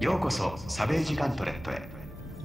ようこそサベージガントレットへ。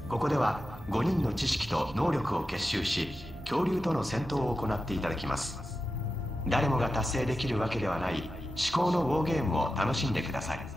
ここでは5人の知識と能力を結集し恐竜との戦闘を行っていただきます。誰もが達成できるわけではない至高のウォーゲームを楽しんでください。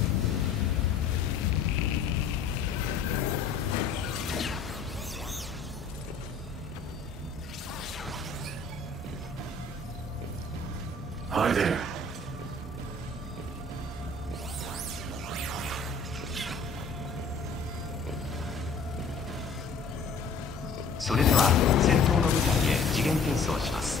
それでは戦闘の舞台へ次元転送します。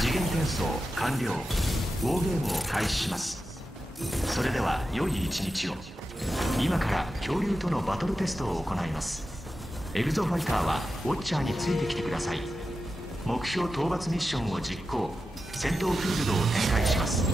次元転送完了。ウォーゲームを開始します。それでは良い一日を。今から恐竜とのバトルテストを行います。エグゾファイターはウォッチャーについてきてください。目標討伐ミッションを実行。戦闘フィールドを展開します。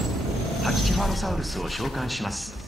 パキキファロサウルスを召喚します。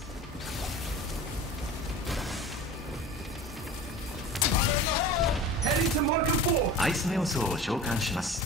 アイスメオソを召喚します。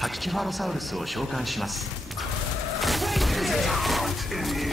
パキキファロサウルスを召喚します。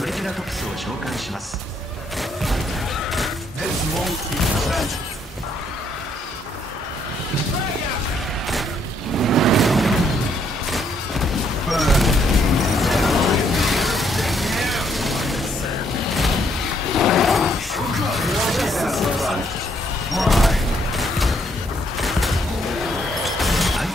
トリケラトプスを召喚します。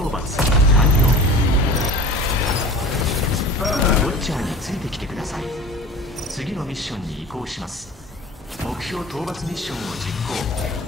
討伐完了ウォッチャーについてきてください。次のミッションに移行します。目標討伐ミッションを実行。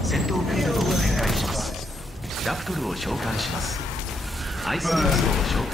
戦闘フィールドを展開します。ラプトルを召喚します。アイスネオスを召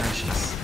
喚します。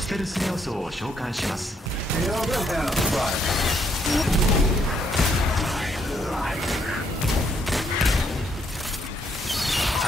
ステルスネオソを召喚します。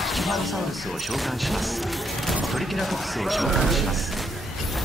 キキファロサウルスを召喚します。トリケラトプスを召喚します。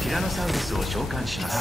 ティラノサウルスを召喚します。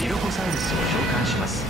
ディロコサウルスを召喚します。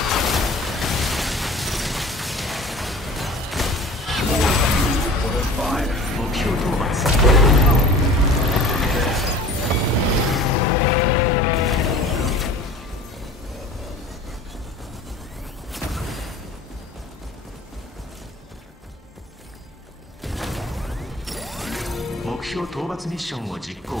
標討伐ミッションを実行。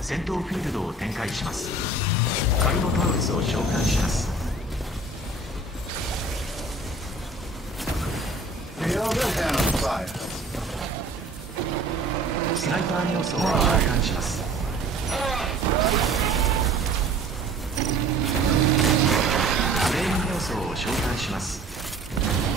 戦闘フィールドを展開します。カルノタウルスを召喚します。スナイパーネオソを召喚します。ブレインネオソを召喚します。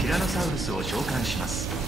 ティラノサウルスを召喚します。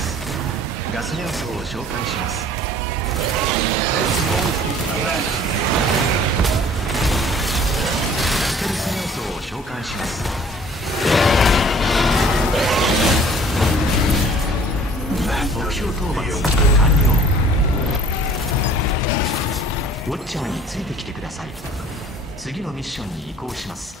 次のミッションに移行します。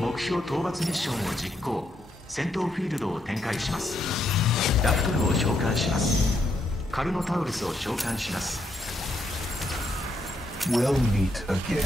目標討伐ミッションを実行。戦闘フィールドを展開します。ラプトルを召喚します。カルノタウルスを召喚します。We'll meet again.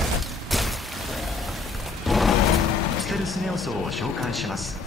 ステルスネオソーを召喚します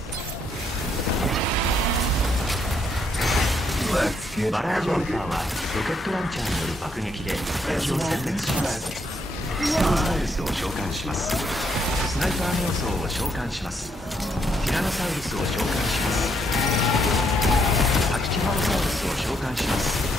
バラージュアルファ cooking. はロケットランチャーによる爆撃で敵を殲滅しますステノサウルスを召喚しますスナイパーネオソを召喚しますティラノサウルスを召喚しますパキチマロサウルスを召喚します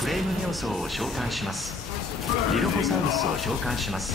フレームネオソを召喚しますディロフォサウルスを召喚します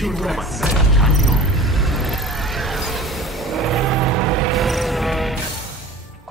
コ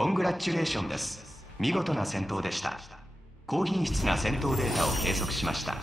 ングラッチュレーションです。見事な戦闘でした。高品質な戦闘データを計測しました。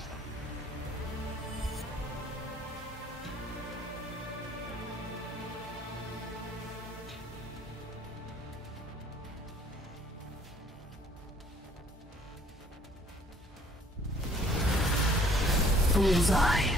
Bullseye.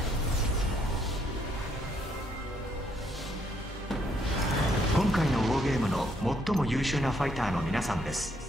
ムの最も優秀なファイターの皆さんです。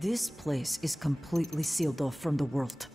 This place is completely sealed off from the world.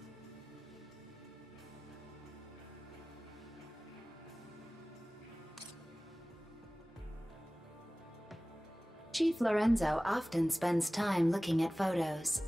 Chief Lorenzo often spends time looking at photos.